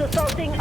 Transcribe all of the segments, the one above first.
assaulting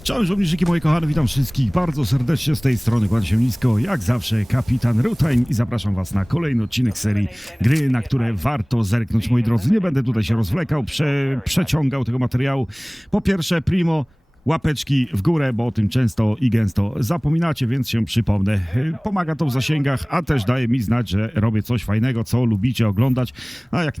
Cześć żołnierzyki moje kochane, witam wszystkich bardzo serdecznie z tej strony, kładę się nisko, jak zawsze kapitan Rutain i zapraszam was na kolejny odcinek serii gry, na które warto zerknąć moi drodzy. Nie będę tutaj się rozwlekał, prze, przeciągał tego materiału. Po pierwsze, primo, Łapeczki w górę, bo o tym często i gęsto zapominacie, więc się przypomnę. Pomaga to w zasięgach, a też daje mi znać, że robię coś fajnego, co lubicie oglądać. A jak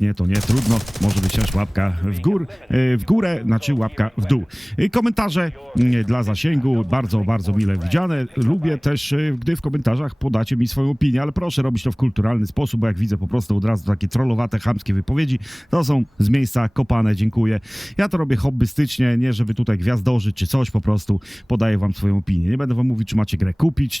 nie, to nie, trudno. Może być też łapka w, gór, w górę, znaczy łapka w dół. Komentarze mm, dla zasięgu, bardzo, bardzo mile widziane. Lubię też, e, gdy w komentarzach podacie mi swoją opinię, ale proszę robić to w kulturalny sposób, bo jak widzę po prostu od razu takie trollowate, chamskie wypowiedzi, to są z miejsca kopane, dziękuję. Ja to robię hobbystycznie, nie żeby tutaj gwiazdożyć czy coś, po prostu podaję wam swoją opinię. Nie będę wam mówić, czy macie grę kupić,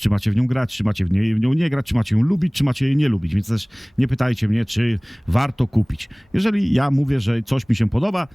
czy macie w nią grać, czy macie w, nie, w nią nie grać, czy macie ją lubić, czy macie jej nie lubić, więc też nie pytajcie mnie, czy warto kupić. Jeżeli ja mówię, że coś mi się podoba,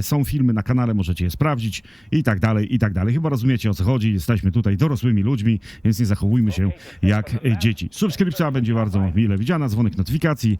są filmy na kanale, możecie je sprawdzić i tak dalej, i tak dalej. Chyba rozumiecie o co chodzi, jesteśmy tutaj dorosłymi ludźmi, więc nie zachowujmy się jak dzieci. Subskrypcja będzie bardzo mile widziana, dzwonek notyfikacji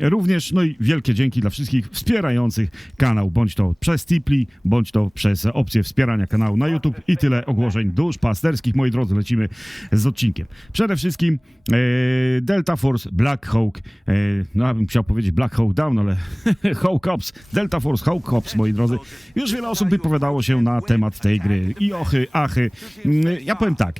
również, no i wielkie dzięki dla wszystkich wspierających kanał, bądź to przez Tipli, bądź to przez opcję wspierania kanału na YouTube i tyle ogłoszeń dusz pasterskich. Moi drodzy, lecimy z odcinkiem. Przede wszystkim e, Delta Force Black Hawk, e, no ja bym chciał powiedzieć Black Hawk Down, ale Hawk Ops, Delta Force Hawk Ops, moi drodzy. Już wiele osób wypowiadało się na temat tej gry. I ochy, achy. Mm, Ja powiem tak,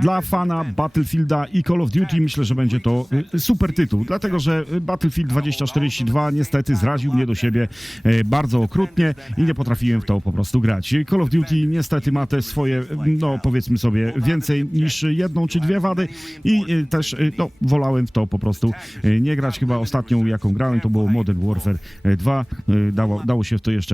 dla fana Battlefielda i Call of Duty myślę, że będzie to y, super tytuł, dlatego że Battlefield 2042 niestety zraził mnie do siebie e, bardzo okrutnie i nie potrafiłem w to po prostu grać. Call of Duty niestety ma te swoje, no powiedzmy sobie, więcej niż jedną czy dwie wady i też, no, wolałem w to po prostu nie grać. Chyba ostatnią, jaką grałem, to było Modern Warfare 2. E, Dało, dało się w to jeszcze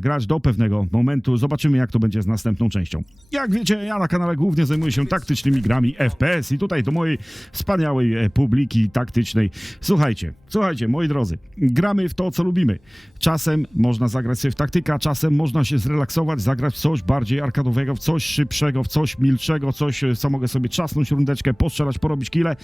grać do pewnego momentu. Zobaczymy, jak to będzie z następną częścią. Jak wiecie, ja na kanale głównie zajmuję się taktycznymi grami FPS i tutaj do mojej wspaniałej e, publiki taktycznej. Słuchajcie, słuchajcie, moi drodzy, gramy w to, co lubimy. Czasem można zagrać sobie w taktyka, czasem można się zrelaksować, zagrać w coś bardziej arkadowego, w coś szybszego, w coś milszego, coś, e, co mogę sobie trzasnąć rundeczkę, postrzelać, porobić kile,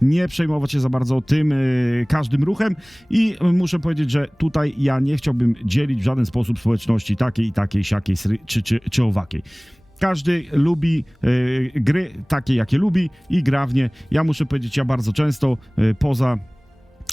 nie przejmować się za bardzo tym e, każdym ruchem i muszę powiedzieć, że tutaj ja nie chciałbym dzielić w żaden sposób społeczności takiej i takiej, siakiej, czy, czy, czy owakiej. Każdy lubi e, gry takie, jakie lubi i gra w nie. Ja muszę powiedzieć, ja bardzo często e, poza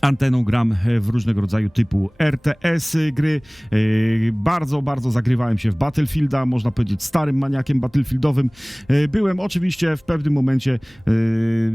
anteną gram e, w różnego rodzaju typu RTS gry. E, Bardzo, bardzo zagrywałem się w Battlefielda, można powiedzieć starym maniakiem battlefieldowym. E, Byłem oczywiście w pewnym momencie,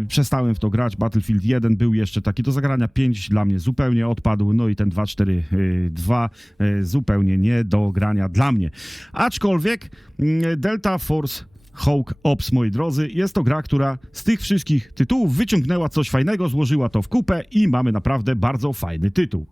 przestałem w to grać. Battlefield 1 był jeszcze taki do zagrania, 5 dla mnie zupełnie odpadł, no i ten 242 e, zupełnie nie do grania dla mnie. Aczkolwiek mm, Delta Force Hawk Ops, moi drodzy. Jest to gra, która z tych wszystkich tytułów wyciągnęła coś fajnego, złożyła to w kupę i mamy naprawdę bardzo fajny tytuł.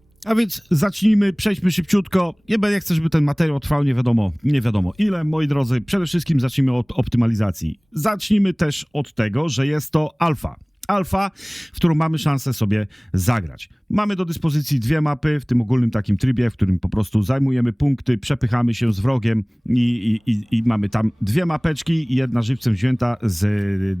A więc zacznijmy, przejdźmy szybciutko. Nie chcę, żeby ten materiał trwał nie wiadomo, nie wiadomo ile, moi drodzy. Przede wszystkim zacznijmy od optymalizacji. Zacznijmy też od tego, że jest to alfa. Alfa, w którą mamy szansę sobie zagrać. Mamy do dyspozycji dwie mapy w tym ogólnym takim trybie, w którym po prostu zajmujemy punkty, przepychamy się z wrogiem i, i, i, i mamy tam dwie mapeczki, jedna żywcem wzięta z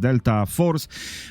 Delta Force,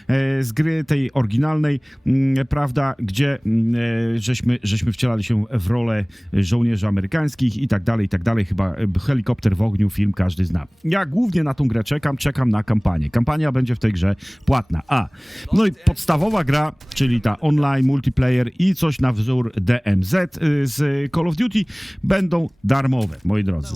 e, z gry tej oryginalnej, mm, prawda, gdzie mm, e, żeśmy, żeśmy wcielali się w rolę żołnierzy amerykańskich i tak dalej, i tak dalej. Chyba e, helikopter w ogniu, film każdy zna. Ja głównie na tą grę czekam, czekam na kampanię. Kampania będzie w tej grze płatna. A, no i podstawowa gra, czyli ta online, multiplayer i coś na wzór DMZ y, z Call of Duty będą darmowe, moi drodzy.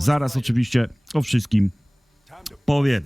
Zaraz oczywiście o wszystkim Powiem.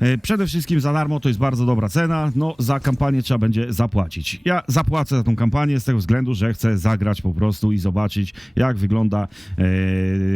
E, Przede wszystkim za darmo to jest bardzo dobra cena. No, za kampanię trzeba będzie zapłacić. Ja zapłacę za tą kampanię z tego względu, że chcę zagrać po prostu i zobaczyć, jak wygląda e,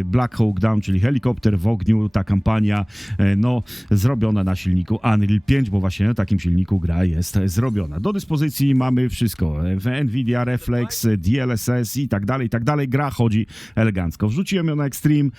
Black Hawk Down, czyli helikopter w ogniu. Ta kampania, e, no, zrobiona na silniku Unreal 5, bo właśnie na takim silniku gra jest zrobiona. Do dyspozycji mamy wszystko. Nvidia Reflex, DLSS i tak dalej, i tak dalej. Gra chodzi elegancko. Wrzuciłem ją na Extreme.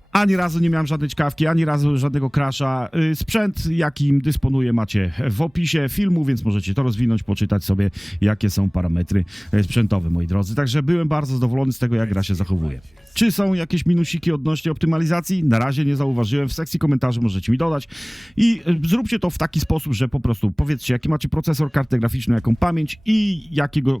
Ani razu nie miałem żadnej czkawki, ani razu żadnego crasha. Y, Sprzęt, jakim dysponuję, macie w opisie filmu, więc możecie to rozwinąć, poczytać sobie, jakie są parametry y, sprzętowe, moi drodzy. Także byłem bardzo zadowolony z tego, jak gra się zachowuje. Czy są jakieś minusiki odnośnie optymalizacji? Na razie nie zauważyłem. W sekcji komentarzy możecie mi dodać. I y, zróbcie to w taki sposób, że po prostu powiedzcie, jaki macie procesor, kartę graficzną, jaką pamięć i jakiego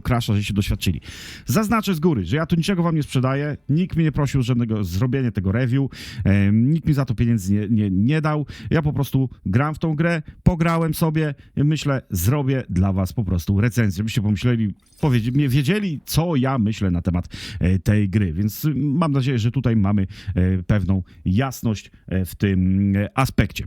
crasha żeście doświadczyli. Zaznaczę z góry, że ja tu niczego wam nie sprzedaję. Nikt mnie nie prosił żadnego zrobienia tego review. Em, nikt mi za to pieniędzy nie, nie, nie dał. Ja po prostu gram w tą grę, pograłem sobie. Myślę, zrobię dla was po prostu recenzję, żebyście pomyśleli, powiedzieli, wiedzieli, co ja myślę na temat e, tej gry. Więc y, mam nadzieję, że tutaj mamy e, pewną jasność e, w tym e, aspekcie,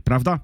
prawda?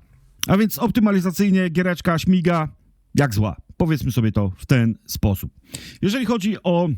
A więc optymalizacyjnie giereczka śmiga jak zła. Powiedzmy sobie to w ten sposób. Jeżeli chodzi o e,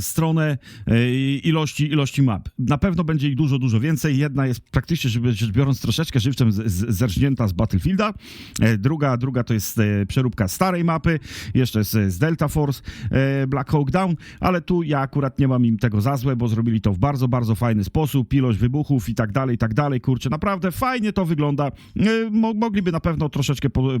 stronę e, ilości, ilości map. Na pewno będzie ich dużo, dużo więcej. Jedna jest praktycznie rzecz biorąc troszeczkę żywcem zerżnięta z Battlefielda. E, Druga, druga to jest e, przeróbka starej mapy. Jeszcze jest e, z Delta Force e, Black Hawk Down, ale tu ja akurat nie mam im tego za złe, bo zrobili to w bardzo, bardzo fajny sposób. Ilość wybuchów i tak dalej, i tak dalej. Kurczę, naprawdę fajnie to wygląda. E, Mo mogliby na pewno troszeczkę po,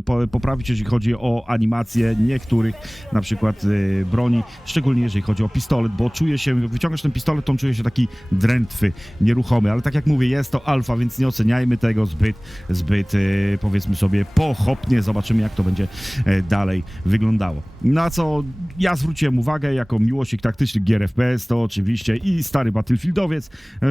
po, poprawić, jeżeli chodzi o animację niektórych na przykład e, broni, szczególnie jeżeli chodzi o pistolet, bo czuję się, jak wyciągasz ten pistolet, to on czuje się taki drętwy, nieruchomy, ale tak jak mówię, jest to alfa, więc nie oceniajmy tego zbyt, zbyt e, powiedzmy sobie pochopnie, zobaczymy jak to będzie e, dalej wyglądało. Na co ja zwróciłem uwagę jako miłośnik taktycznych gier FPS, to oczywiście i stary Battlefieldowiec,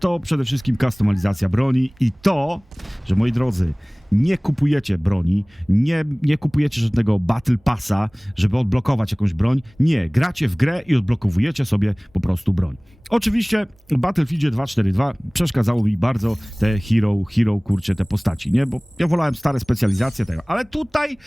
to przede wszystkim kustomizacja broni i to, że moi drodzy, nie kupujecie broni, nie, nie kupujecie żadnego Battle Passa, żeby odblokować jakąś broń. Nie, gracie w grę i odblokowujecie sobie po prostu broń. Oczywiście w Battlefieldzie 242 przeszkadzało mi bardzo te hero, hero, kurcze, te postaci, nie? Bo ja wolałem stare specjalizacje tego, ale tutaj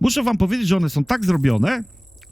muszę wam powiedzieć, że one są tak zrobione,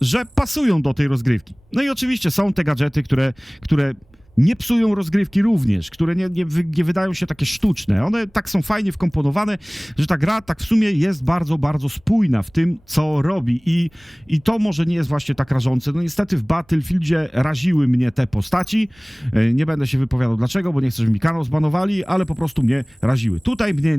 że pasują do tej rozgrywki. No i oczywiście są te gadżety, które, które nie psują rozgrywki również, które nie, nie, nie wydają się takie sztuczne. One tak są fajnie wkomponowane, że ta gra tak w sumie jest bardzo, bardzo spójna w tym, co robi i, i to może nie jest właśnie tak rażące. No niestety w Battlefieldzie raziły mnie te postaci. E, Nie będę się wypowiadał dlaczego, bo nie chcę, żeby mi kanał zbanowali, ale po prostu mnie raziły. Tutaj mnie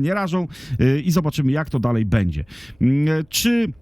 nie rażą e, i zobaczymy, jak to dalej będzie. Mm, e, Czy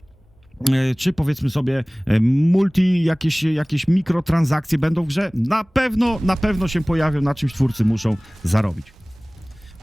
czy powiedzmy sobie e, multi, jakieś, jakieś mikrotransakcje będą w grze? Na pewno, na pewno się pojawią, na czymś twórcy muszą zarobić.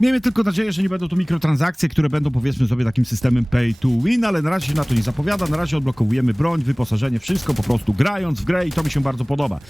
Miejmy tylko nadzieję, że nie będą to mikrotransakcje, które będą powiedzmy sobie takim systemem pay to win, ale na razie się na to nie zapowiada, na razie odblokowujemy broń, wyposażenie, wszystko po prostu grając w grę i to mi się bardzo podoba.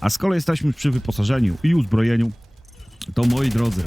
A z kolei jesteśmy przy wyposażeniu i uzbrojeniu, to moi drodzy,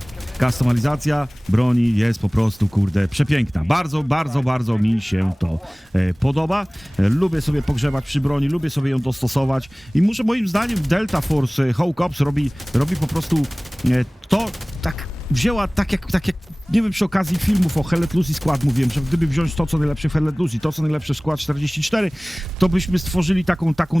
kustomizacja broni jest po prostu, kurde, przepiękna. Bardzo, bardzo, bardzo mi się to e, podoba. E, lubię sobie pogrzewać przy broni, lubię sobie ją dostosować i muszę, moim zdaniem, Delta Force e, Hawk Ops robi, robi po prostu e, to tak wzięła tak jak, tak jak, nie wiem, przy okazji filmów o Hell Let Loose i Skład mówiłem, że gdyby wziąć to, co najlepsze w Hell Let Loose i to, co najlepsze w Skład 44, to byśmy stworzyli taką, taką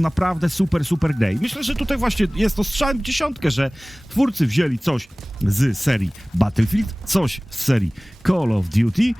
naprawdę super, super grę. Myślę, że tutaj właśnie jest to strzałem w dziesiątkę, że twórcy wzięli coś z serii Battlefield, coś z serii Call of Duty,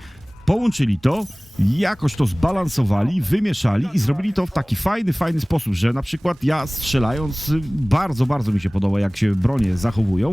połączyli to, jakoś to zbalansowali, wymieszali i zrobili to w taki fajny, fajny sposób, że na przykład ja strzelając bardzo, bardzo mi się podoba, jak się bronie zachowują.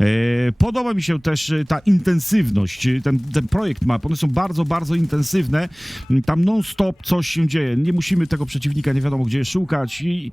E, podoba mi się też y, ta intensywność, y, ten, ten projekt map, one są bardzo, bardzo intensywne. Tam non-stop coś się dzieje. Nie musimy tego przeciwnika nie wiadomo gdzie szukać i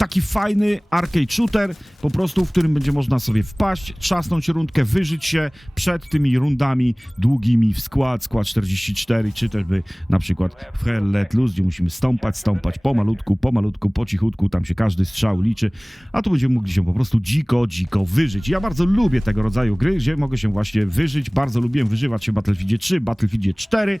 taki fajny arcade shooter, po prostu, w którym będzie można sobie wpaść, trzasnąć rundkę, wyżyć się przed tymi rundami długimi w skład, skład 44, czy też by na przykład w Hell Let Loose, gdzie musimy stąpać, stąpać pomalutku, pomalutku, po cichutku, tam się każdy strzał liczy, a tu będziemy mogli się po prostu dziko, dziko wyżyć. Ja bardzo lubię tego rodzaju gry, gdzie mogę się właśnie wyżyć, bardzo lubiłem wyżywać się w Battlefieldzie 3, Battlefieldzie 4,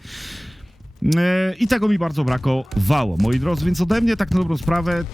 E, I tego mi bardzo brakowało, moi drodzy, więc ode mnie tak na dobrą sprawę,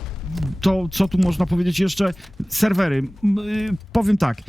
to co tu można powiedzieć jeszcze? Serwery. M, y, powiem tak,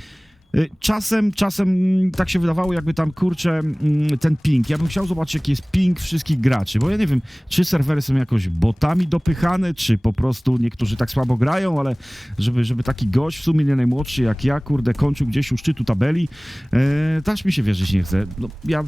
Czasem, czasem mm, tak się wydawało, jakby tam kurczę mm, ten ping. Ja bym chciał zobaczyć, jaki jest ping wszystkich graczy, bo ja nie wiem, czy serwery są jakoś botami dopychane, czy po prostu niektórzy tak słabo grają, ale żeby, żeby taki gość, w sumie nie najmłodszy jak ja, kurde, kończył gdzieś u szczytu tabeli, e, też mi się wierzyć nie chce. No, ja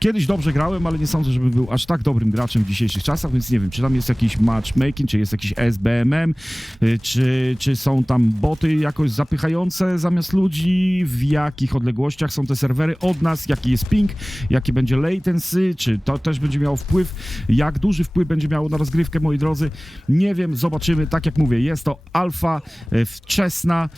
kiedyś dobrze grałem, ale nie sądzę, żeby był aż tak dobrym graczem w dzisiejszych czasach, więc nie wiem, czy tam jest jakiś matchmaking, czy jest jakiś SBMM, y, czy, czy są tam boty jakoś zapychające zamiast ludzi, w jakich odległościach są te serwery od nas, jaki jest ping, jaki będzie latency, czy to też będzie miało wpływ, jak duży wpływ będzie miało na rozgrywkę, moi drodzy. Nie wiem, zobaczymy. Tak jak mówię, jest to alfa e, wczesna,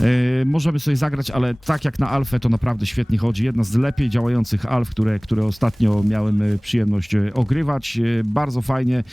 e, możemy sobie zagrać, ale tak jak na alfę to naprawdę świetnie chodzi. Jedna z lepiej działających alf, które, które ostatnio miałem e, przyjemność ogrywać. Bardzo fajnie.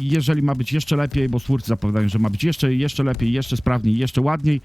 Jeżeli ma być jeszcze lepiej, bo twórcy zapowiadają, że ma być jeszcze, jeszcze lepiej, jeszcze sprawniej, jeszcze ładniej.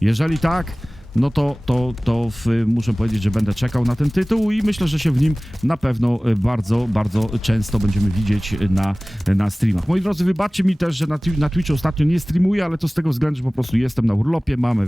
Jeżeli tak, no to, to, to w, muszę powiedzieć, że będę czekał na ten tytuł i myślę, że się w nim na pewno e, bardzo, bardzo często będziemy widzieć na, na streamach. Moi drodzy, wybaczcie mi też, że na, na Twitchu ostatnio nie streamuję, ale to z tego względu, że po prostu jestem na urlopie, mamy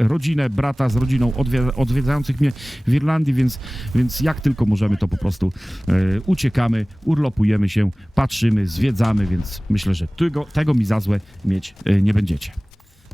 e, rodzinę, brata z rodziną odwie- odwiedzających mnie w Irlandii, więc, więc jak tylko możemy, to po prostu e, uciekamy, urlopujemy się, patrzymy, zwiedzamy, więc myślę, że tego, tego mi za złe mieć e, nie będziecie.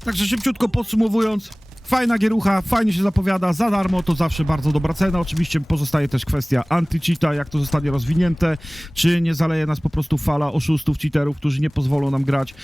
Także szybciutko podsumowując, fajna gierucha, fajnie się zapowiada, za darmo to zawsze bardzo dobra cena. Oczywiście pozostaje też kwestia anti-cheata, jak to zostanie rozwinięte, czy nie zaleje nas po prostu fala oszustów, cheaterów, którzy nie pozwolą nam grać.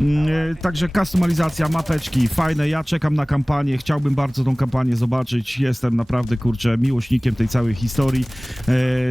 Mm, e, Także kustomizacja, mapeczki, fajne, ja czekam na kampanię, chciałbym bardzo tą kampanię zobaczyć, jestem naprawdę, kurczę, miłośnikiem tej całej historii e,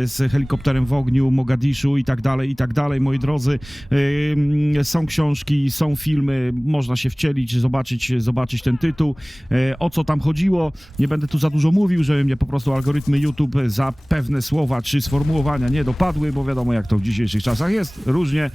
z helikopterem w ogniu, Mogadiszu i tak dalej, i tak dalej, moi drodzy. Ym, Są książki, są filmy, można się wcielić, zobaczyć, zobaczyć ten tytuł. E, O co tam chodziło? Nie będę tu za dużo mówił, żeby mnie po prostu algorytmy YouTube za pewne słowa czy sformułowania nie dopadły, bo wiadomo jak to w dzisiejszych czasach jest, różnie.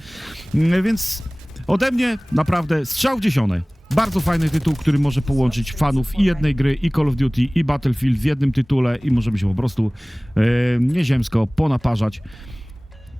Mm, Więc ode mnie naprawdę strzał w. Bardzo fajny tytuł, który może połączyć fanów i jednej gry, i Call of Duty, i Battlefield w jednym tytule i możemy się po prostu e, nieziemsko ponaparzać.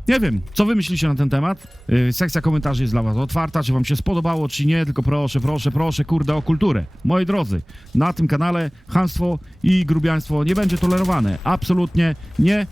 Nie wiem, co wy myślicie na ten temat? Yy, sekcja komentarzy jest dla was otwarta, czy wam się spodobało, czy nie, tylko proszę, proszę, proszę, kurde, o kulturę. Moi drodzy, na tym kanale chamstwo i grubiaństwo nie będzie tolerowane. Absolutnie nie.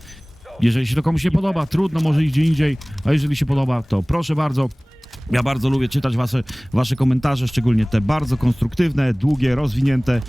Jeżeli się to komuś nie podoba, trudno, może iść gdzie indziej, a jeżeli się podoba, to proszę bardzo. Ja bardzo lubię czytać wasze, wasze komentarze, szczególnie te bardzo konstruktywne, długie, rozwinięte.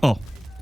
O,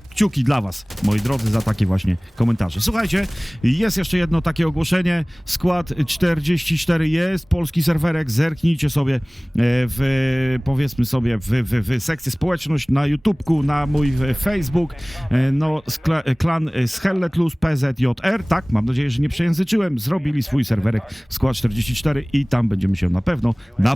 kciuki dla was, moi drodzy, za takie właśnie komentarze. Słuchajcie, jest jeszcze jedno takie ogłoszenie. Skład 44 jest, polski serwerek, zerknijcie sobie e, w, powiedzmy sobie, w, w, w sekcję społeczność na YouTubeku, na mój e, Facebook, e, no, skla, klan e, Skelletlus PZJR, tak, mam nadzieję, że nie przejęzyczyłem, zrobili swój serwerek skład 44 i tam będziemy się na pewno, na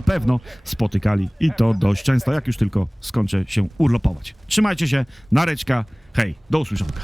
pewno spotykali. I to dość często, jak już tylko skończę się urlopować. Trzymajcie się, nareczka, Hej, do usłyszonka.